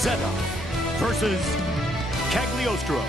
Zeta versus Cagliostro.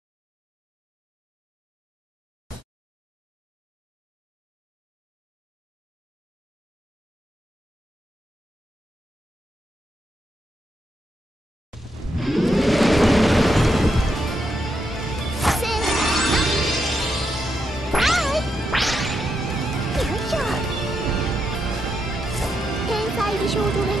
Shoulder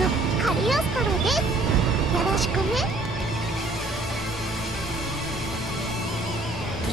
のカリオストロですよろしくね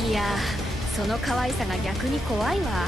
いやその可愛さが逆に怖いわ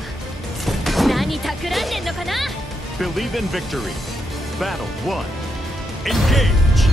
何企んでんのかな Believe in victory Battle 1 Engage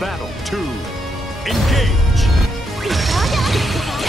Battle 2. Engage!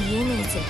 言えねえぜ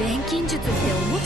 錬金術って思っ